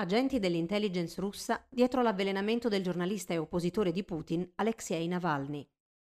Agenti dell'intelligence russa dietro l'avvelenamento del giornalista e oppositore di Putin Alexei Navalny.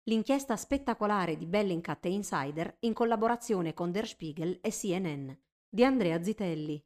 L'inchiesta spettacolare di Bellingcat e Insider in collaborazione con Der Spiegel e CNN di Andrea Zitelli.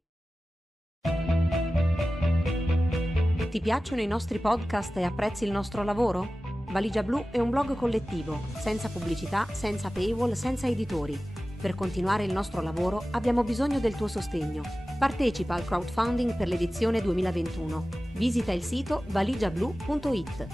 Ti piacciono i nostri podcast e apprezzi il nostro lavoro? Valigia Blu è un blog collettivo, senza pubblicità, senza paywall, senza editori. Per continuare il nostro lavoro abbiamo bisogno del tuo sostegno. Partecipa al crowdfunding per l'edizione 2021. Visita il sito valigiablu.it.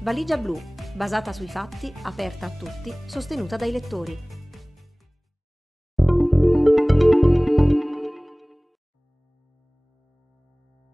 Valigia Blu, basata sui fatti, aperta a tutti, sostenuta dai lettori.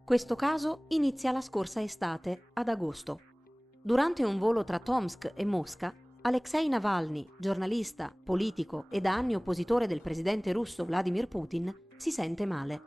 Questo caso inizia la scorsa estate, ad agosto. Durante un volo tra Tomsk e Mosca, Alexei Navalny, giornalista, politico e da anni oppositore del presidente russo Vladimir Putin, si sente male.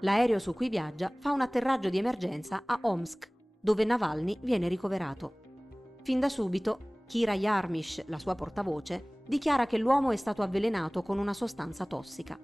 L'aereo su cui viaggia fa un atterraggio di emergenza a Omsk, dove Navalny viene ricoverato. Fin da subito, Kira Yarmish, la sua portavoce, dichiara che l'uomo è stato avvelenato con una sostanza tossica.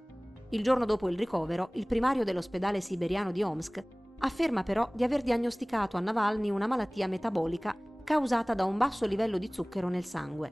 Il giorno dopo il ricovero, il primario dell'ospedale siberiano di Omsk Afferma però di aver diagnosticato a Navalny una malattia metabolica causata da un basso livello di zucchero nel sangue.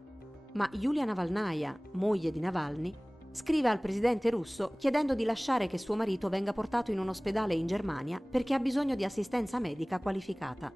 Ma Yulia Navalnaya, moglie di Navalny, scrive al presidente russo chiedendo di lasciare che suo marito venga portato in un ospedale in Germania perché ha bisogno di assistenza medica qualificata.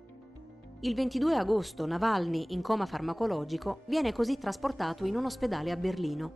Il 22 agosto Navalny, in coma farmacologico, viene così trasportato in un ospedale a Berlino.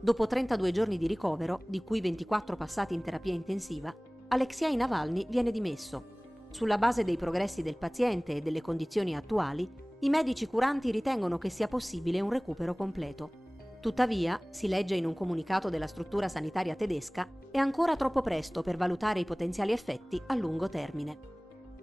Dopo 32 giorni di ricovero, di cui 24 passati in terapia intensiva, Alexei Navalny viene dimesso. Sulla base dei progressi del paziente e delle condizioni attuali, i medici curanti ritengono che sia possibile un recupero completo. Tuttavia, si legge in un comunicato della struttura sanitaria tedesca, è ancora troppo presto per valutare i potenziali effetti a lungo termine.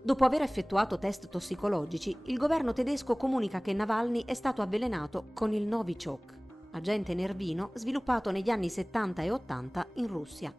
Dopo aver effettuato test tossicologici, il governo tedesco comunica che Navalny è stato avvelenato con il Novichok, agente nervino sviluppato negli anni 70 e 80 in Russia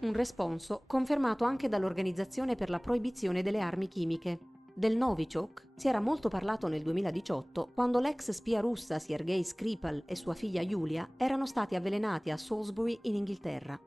un responso confermato anche dall'Organizzazione per la proibizione delle armi chimiche. Del Novichok si era molto parlato nel 2018 quando l'ex spia russa Sergei Skripal e sua figlia Yulia erano stati avvelenati a Salisbury in Inghilterra.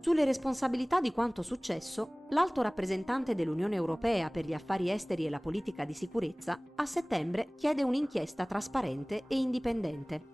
Sulle responsabilità di quanto successo, l'alto rappresentante dell'Unione Europea per gli affari esteri e la politica di sicurezza a settembre chiede un'inchiesta trasparente e indipendente.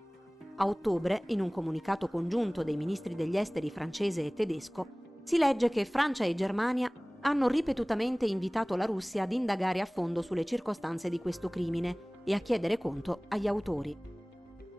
A ottobre, in un comunicato congiunto dei ministri degli esteri francese e tedesco, si legge che Francia e Germania hanno ripetutamente invitato la Russia ad indagare a fondo sulle circostanze di questo crimine e a chiedere conto agli autori.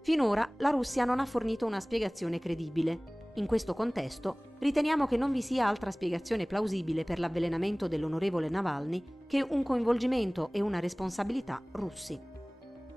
Finora la Russia non ha fornito una spiegazione credibile. In questo contesto riteniamo che non vi sia altra spiegazione plausibile per l'avvelenamento dell'onorevole Navalny che un coinvolgimento e una responsabilità russi.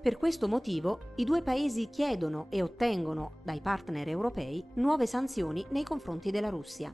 Per questo motivo i due paesi chiedono e ottengono dai partner europei nuove sanzioni nei confronti della Russia.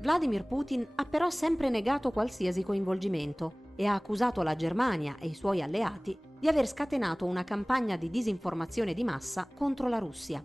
Vladimir Putin ha però sempre negato qualsiasi coinvolgimento e ha accusato la Germania e i suoi alleati di aver scatenato una campagna di disinformazione di massa contro la Russia.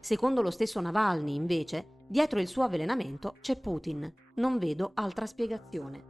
Secondo lo stesso Navalny, invece, dietro il suo avvelenamento c'è Putin. Non vedo altra spiegazione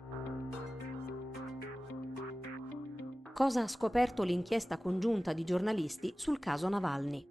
cosa ha scoperto l'inchiesta congiunta di giornalisti sul caso Navalny.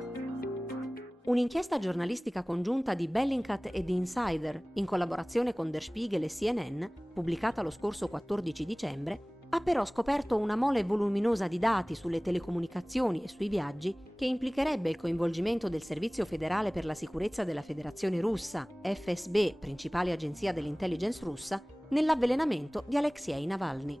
Un'inchiesta giornalistica congiunta di Bellingcat e di Insider, in collaborazione con Der Spiegel e CNN, pubblicata lo scorso 14 dicembre, ha però scoperto una mole voluminosa di dati sulle telecomunicazioni e sui viaggi che implicherebbe il coinvolgimento del Servizio federale per la sicurezza della Federazione russa, FSB, principale agenzia dell'intelligence russa, nell'avvelenamento di Alexei Navalny.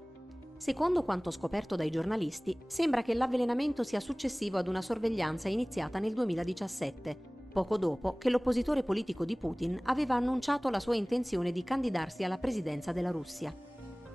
Secondo quanto scoperto dai giornalisti, sembra che l'avvelenamento sia successivo ad una sorveglianza iniziata nel 2017, poco dopo che l'oppositore politico di Putin aveva annunciato la sua intenzione di candidarsi alla presidenza della Russia.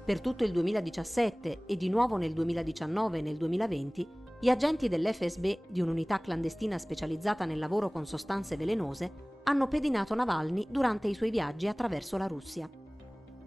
Per tutto il 2017 e di nuovo nel 2019 e nel 2020, gli agenti dell'FSB, di un'unità clandestina specializzata nel lavoro con sostanze velenose, hanno pedinato Navalny durante i suoi viaggi attraverso la Russia.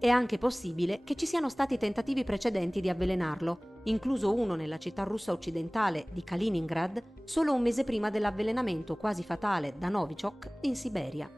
È anche possibile che ci siano stati tentativi precedenti di avvelenarlo, incluso uno nella città russa occidentale di Kaliningrad solo un mese prima dell'avvelenamento quasi fatale da Novichok in Siberia.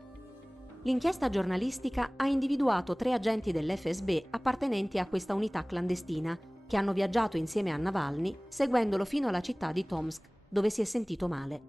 L'inchiesta giornalistica ha individuato tre agenti dell'FSB appartenenti a questa unità clandestina, che hanno viaggiato insieme a Navalny, seguendolo fino alla città di Tomsk, dove si è sentito male.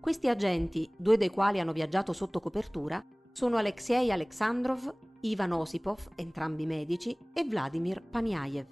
Questi agenti, due dei quali hanno viaggiato sotto copertura, sono Alexei Alexandrov Ivan Osipov, entrambi medici, e Vladimir Paniaev.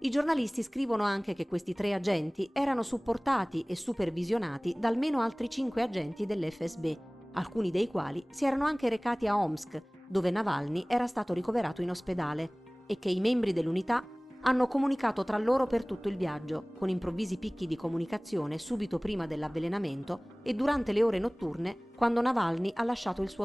I giornalisti scrivono anche che questi tre agenti erano supportati e supervisionati da almeno altri cinque agenti dell'FSB, alcuni dei quali si erano anche recati a Omsk, dove Navalny era stato ricoverato in ospedale, e che i membri dell'unità hanno comunicato tra loro per tutto il viaggio, con improvvisi picchi di comunicazione subito prima dell'avvelenamento e durante le ore notturne quando Navalny ha lasciato il suo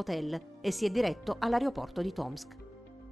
hotel e si è diretto all'aeroporto di Tomsk.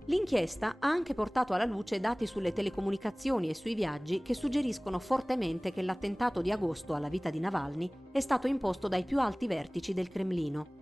L'inchiesta ha anche portato alla luce dati sulle telecomunicazioni e sui viaggi che suggeriscono fortemente che l'attentato di agosto alla vita di Navalny è stato imposto dai più alti vertici del Cremlino.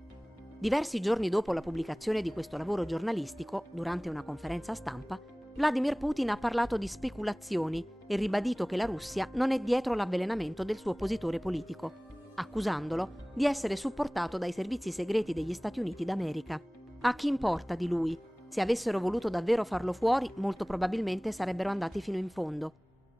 Diversi giorni dopo la pubblicazione di questo lavoro giornalistico, durante una conferenza stampa, Vladimir Putin ha parlato di speculazioni e ribadito che la Russia non è dietro l'avvelenamento del suo oppositore politico, accusandolo di essere supportato dai servizi segreti degli Stati Uniti d'America. A chi importa di lui? Se avessero voluto davvero farlo fuori, molto probabilmente sarebbero andati fino in fondo.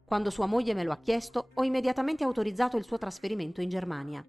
Quando sua moglie me lo ha chiesto, ho immediatamente autorizzato il suo trasferimento in Germania.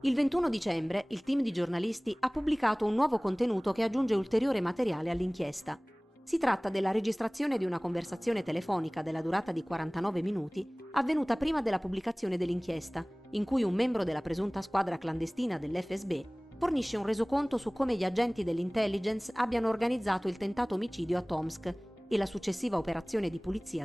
Il 21 dicembre il team di giornalisti ha pubblicato un nuovo contenuto che aggiunge ulteriore materiale all'inchiesta. Si tratta della registrazione di una conversazione telefonica della durata di 49 minuti, avvenuta prima della pubblicazione dell'inchiesta, in cui un membro della presunta squadra clandestina dell'FSB fornisce un resoconto su come gli agenti dell'intelligence abbiano organizzato il tentato omicidio a Tomsk e la successiva operazione di pulizia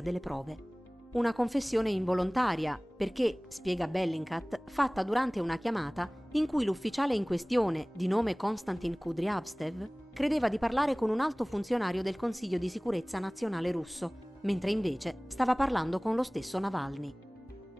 delle prove. Una confessione involontaria, perché, spiega Bellingcat, fatta durante una chiamata in cui l'ufficiale in questione, di nome Konstantin Kudryavstev, credeva di parlare con un alto funzionario del Consiglio di sicurezza nazionale russo, mentre invece stava parlando con lo stesso Navalny.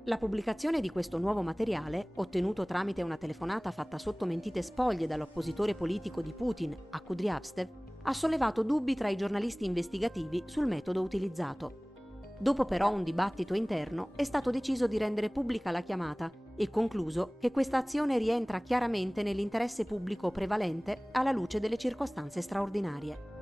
La pubblicazione di questo nuovo materiale, ottenuto tramite una telefonata fatta sotto mentite spoglie dall'oppositore politico di Putin a Kudryavstev, ha sollevato dubbi tra i giornalisti investigativi sul metodo utilizzato. Dopo però un dibattito interno è stato deciso di rendere pubblica la chiamata e concluso che questa azione rientra chiaramente nell'interesse pubblico prevalente alla luce delle circostanze straordinarie.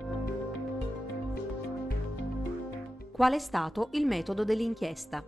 Qual è stato il metodo dell'inchiesta?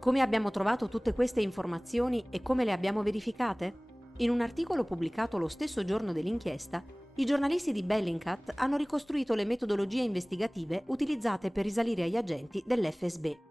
Come abbiamo trovato tutte queste informazioni e come le abbiamo verificate? In un articolo pubblicato lo stesso giorno dell'inchiesta, i giornalisti di Bellingcat hanno ricostruito le metodologie investigative utilizzate per risalire agli agenti dell'FSB.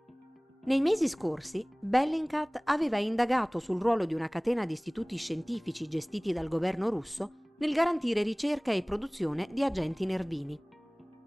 Nei mesi scorsi, Bellingcat aveva indagato sul ruolo di una catena di istituti scientifici gestiti dal governo russo nel garantire ricerca e produzione di agenti nervini.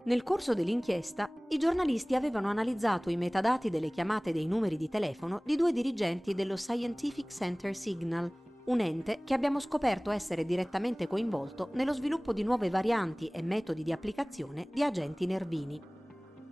Nel corso dell'inchiesta, i giornalisti avevano analizzato i metadati delle chiamate dei numeri di telefono di due dirigenti dello Scientific Center Signal, un ente che abbiamo scoperto essere direttamente coinvolto nello sviluppo di nuove varianti e metodi di applicazione di agenti nervini.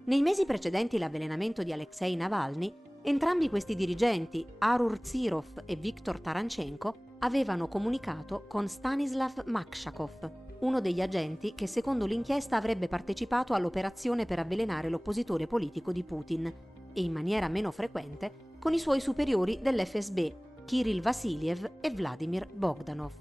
Nei mesi precedenti l'avvelenamento di Alexei Navalny, entrambi questi dirigenti, Arur Zirov e Viktor Taranchenko, avevano comunicato con Stanislav Makshakov, uno degli agenti che secondo l'inchiesta avrebbe partecipato all'operazione per avvelenare l'oppositore politico di Putin, e in maniera meno frequente con i suoi superiori dell'FSB, Kirill Vasiliev e Vladimir Bogdanov.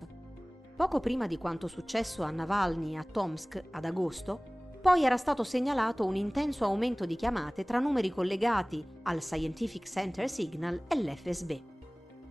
Poco prima di quanto successo a Navalny a Tomsk ad agosto, poi era stato segnalato un intenso aumento di chiamate tra numeri collegati al Scientific Center Signal e l'FSB.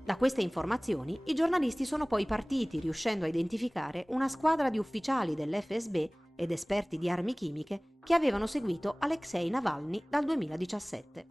Da queste informazioni i giornalisti sono poi partiti riuscendo a identificare una squadra di ufficiali dell'FSB ed esperti di armi chimiche che avevano seguito Alexei Navalny dal 2017.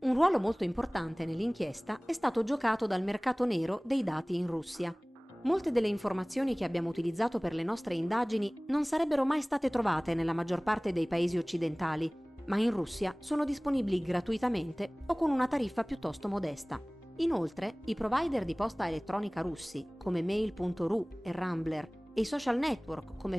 Un ruolo molto importante nell'inchiesta è stato giocato dal mercato nero dei dati in Russia. Molte delle informazioni che abbiamo utilizzato per le nostre indagini non sarebbero mai state trovate nella maggior parte dei paesi occidentali, ma in Russia sono disponibili gratuitamente o con una tariffa piuttosto modesta. Inoltre, i provider di posta elettronica russi, come Mail.ru e Rambler, e i social network come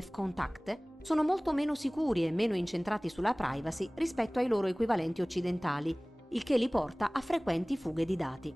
Vkontakte, sono molto meno sicuri e meno incentrati sulla privacy rispetto ai loro equivalenti occidentali il che li porta a frequenti fughe di dati.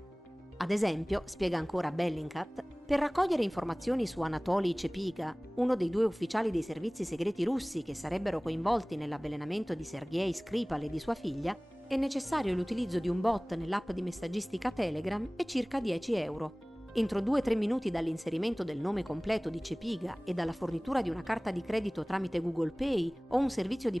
Ad esempio, spiega ancora Bellingcat, per raccogliere informazioni su Anatoly Cepiga, uno dei due ufficiali dei servizi segreti russi che sarebbero coinvolti nell'avvelenamento di Sergei Skripal e di sua figlia, è necessario l'utilizzo di un bot nell'app di messaggistica Telegram e circa 10 euro. Entro 2-3 minuti dall'inserimento del nome completo di Cepiga e dalla fornitura di una carta di credito tramite Google Pay o un servizio di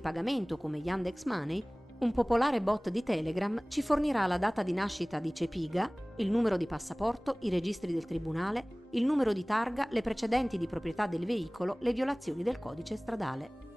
pagamento come Yandex Money, Un popolare bot di Telegram ci fornirà la data di nascita di Cepiga, il numero di passaporto, i registri del tribunale, il numero di targa, le precedenti di proprietà del veicolo, le violazioni del codice stradale.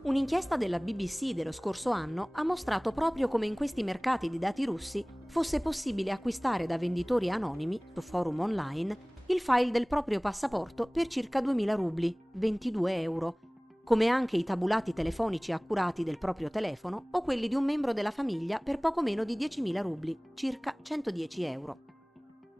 Un'inchiesta della BBC dello scorso anno ha mostrato proprio come in questi mercati di dati russi fosse possibile acquistare da venditori anonimi, su forum online, il file del proprio passaporto per circa 2000 rubli, 22 euro, come anche i tabulati telefonici accurati del proprio telefono o quelli di un membro della famiglia per poco meno di 10.000 rubli, circa 110 euro.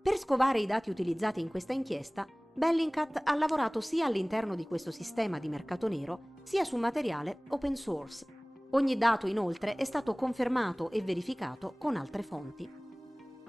Per scovare i dati utilizzati in questa inchiesta, Bellingcat ha lavorato sia all'interno di questo sistema di mercato nero, sia su materiale open source. Ogni dato inoltre è stato confermato e verificato con altre fonti.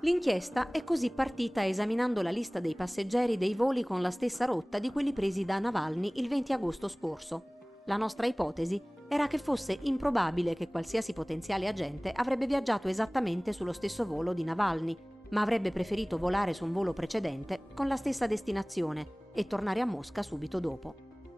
L'inchiesta è così partita esaminando la lista dei passeggeri dei voli con la stessa rotta di quelli presi da Navalny il 20 agosto scorso, la nostra ipotesi era che fosse improbabile che qualsiasi potenziale agente avrebbe viaggiato esattamente sullo stesso volo di Navalny, ma avrebbe preferito volare su un volo precedente con la stessa destinazione e tornare a Mosca subito dopo.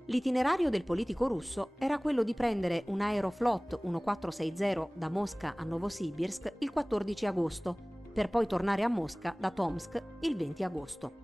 L'itinerario del politico russo era quello di prendere un Aeroflot 1460 da Mosca a Novosibirsk il 14 agosto, per poi tornare a Mosca da Tomsk il 20 agosto.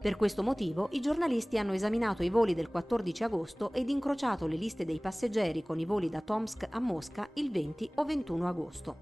Per questo motivo i giornalisti hanno esaminato i voli del 14 agosto ed incrociato le liste dei passeggeri con i voli da Tomsk a Mosca il 20 o 21 agosto.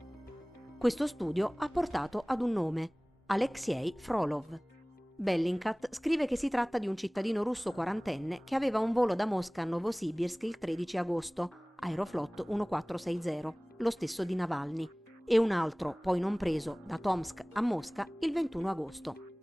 Questo studio ha portato ad un nome, Alexei Frolov. Bellingcat scrive che si tratta di un cittadino russo quarantenne che aveva un volo da Mosca a Novosibirsk il 13 agosto, Aeroflot 1460, lo stesso di Navalny, e un altro, poi non preso, da Tomsk a Mosca il 21 agosto.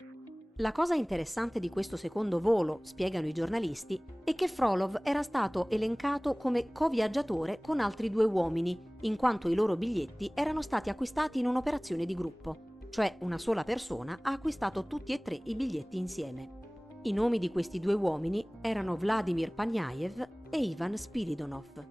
La cosa interessante di questo secondo volo, spiegano i giornalisti, è che Frolov era stato elencato come co-viaggiatore con altri due uomini, in quanto i loro biglietti erano stati acquistati in un'operazione di gruppo, cioè una sola persona ha acquistato tutti e tre i biglietti insieme. I nomi di questi due uomini erano Vladimir Pagnaev e Ivan Spiridonov.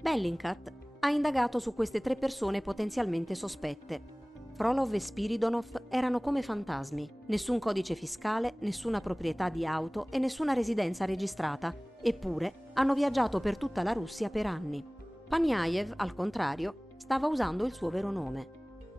Bellingcat ha indagato su queste tre persone potenzialmente sospette Frolov e Spiridonov erano come fantasmi, nessun codice fiscale, nessuna proprietà di auto e nessuna residenza registrata, eppure hanno viaggiato per tutta la Russia per anni. Paniaev, al contrario, stava usando il suo vero nome.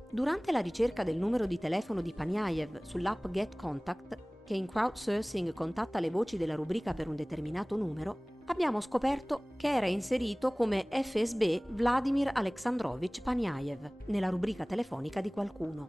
Durante la ricerca del numero di telefono di Paniaev sull'app Get Contact, che in crowdsourcing contatta le voci della rubrica per un determinato numero, abbiamo scoperto che era inserito come FSB Vladimir Alexandrovich Paniaev nella rubrica telefonica di qualcuno.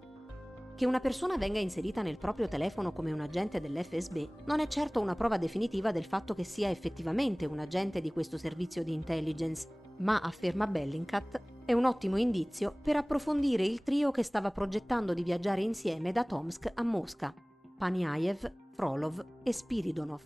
Che una persona venga inserita nel proprio telefono come un agente dell'FSB non è certo una prova definitiva del fatto che sia effettivamente un agente di questo servizio di intelligence, ma, afferma Bellingcat, è un ottimo indizio per approfondire il trio che stava progettando di viaggiare insieme da Tomsk a Mosca, Paniaev, Frolov e Spiridonov.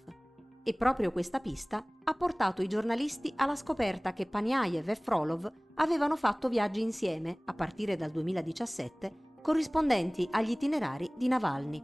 E proprio questa pista ha portato i giornalisti alla scoperta che Paniaev e Frolov avevano fatto viaggi insieme, a partire dal 2017, corrispondenti agli itinerari di Navalny.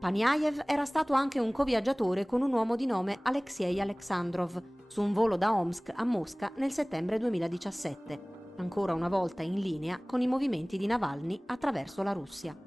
Paniaev era stato anche un co-viaggiatore con un uomo di nome Alexei Alexandrov su un volo da Omsk a Mosca nel settembre 2017, ancora una volta in linea con i movimenti di Navalny attraverso la Russia.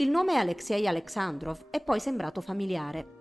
Il nome Alexei Alexandrov è poi sembrato familiare,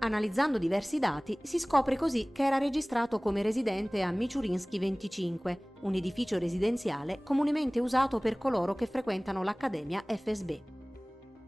Analizzando diversi dati, si scopre così che era registrato come residente a Michurinsky 25, un edificio residenziale comunemente usato per coloro che frequentano l'Accademia FSB.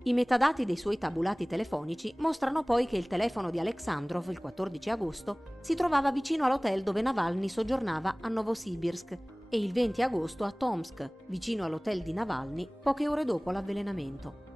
I metadati dei suoi tabulati telefonici mostrano poi che il telefono di Alexandrov il 14 agosto si trovava vicino all'hotel dove Navalny soggiornava a Novosibirsk e il 20 agosto a Tomsk, vicino all'hotel di Navalny, poche ore dopo l'avvelenamento.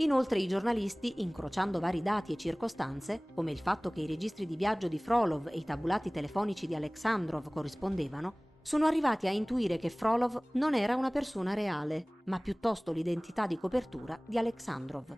Inoltre i giornalisti, incrociando vari dati e circostanze, come il fatto che i registri di viaggio di Frolov e i tabulati telefonici di Alexandrov corrispondevano, sono arrivati a intuire che Frolov non era una persona reale, ma piuttosto l'identità di copertura di Alexandrov.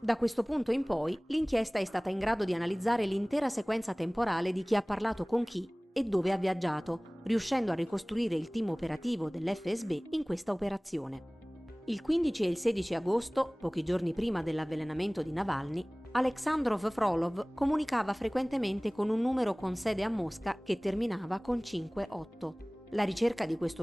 Da questo punto in poi, l'inchiesta è stata in grado di analizzare l'intera sequenza temporale di chi ha parlato con chi e dove ha viaggiato, riuscendo a ricostruire il team operativo dell'FSB in questa operazione. Il 15 e il 16 agosto, pochi giorni prima dell'avvelenamento di Navalny, Alexandrov Frolov comunicava frequentemente con un numero con sede a Mosca che terminava con 58. La ricerca di questo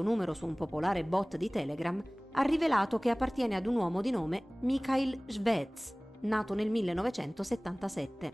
numero su un popolare bot di Telegram ha rivelato che appartiene ad un uomo di nome Mikhail Shvets, nato nel 1977.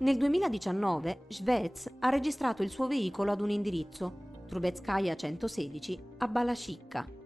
Nel 2019 Shvets ha registrato il suo veicolo ad un indirizzo Trubetskaya 116, a Balashikka.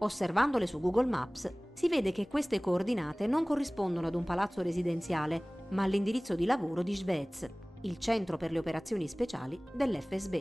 Osservandole su Google Maps si vede che queste coordinate non corrispondono ad un palazzo residenziale, ma all'indirizzo di lavoro di Svez, il centro per le operazioni speciali dell'FSB.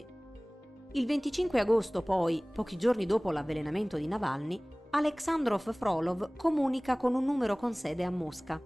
Il 25 agosto poi, pochi giorni dopo l'avvelenamento di Navalny, Alexandrov Frolov comunica con un numero con sede a Mosca.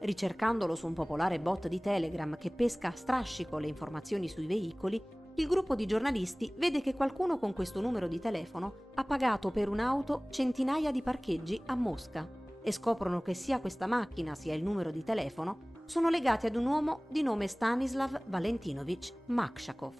Ricercandolo su un popolare bot di Telegram che pesca a strascico le informazioni sui veicoli, il gruppo di giornalisti vede che qualcuno con questo numero di telefono ha pagato per un'auto centinaia di parcheggi a Mosca e scoprono che sia questa macchina sia il numero di telefono sono legati ad un uomo di nome Stanislav Valentinovich Makshakov.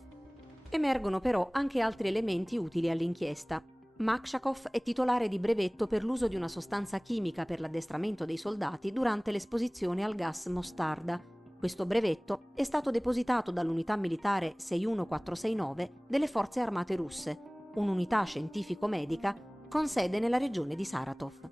Emergono però anche altri elementi utili all'inchiesta. Makshakov è titolare di brevetto per l'uso di una sostanza chimica per l'addestramento dei soldati durante l'esposizione al gas mostarda. Questo brevetto è stato depositato dall'unità militare 61469 delle forze armate russe, un'unità scientifico-medica con sede nella regione di Saratov.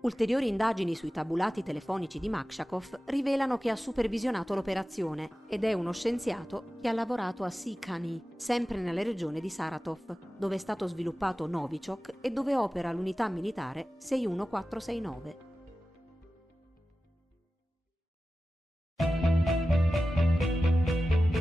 Ulteriori indagini sui tabulati telefonici di Makshakov rivelano che ha supervisionato l'operazione ed è uno scienziato che ha lavorato a Sikani, sempre nella regione di Saratov, dove è stato sviluppato Novichok e dove opera l'unità militare 61469.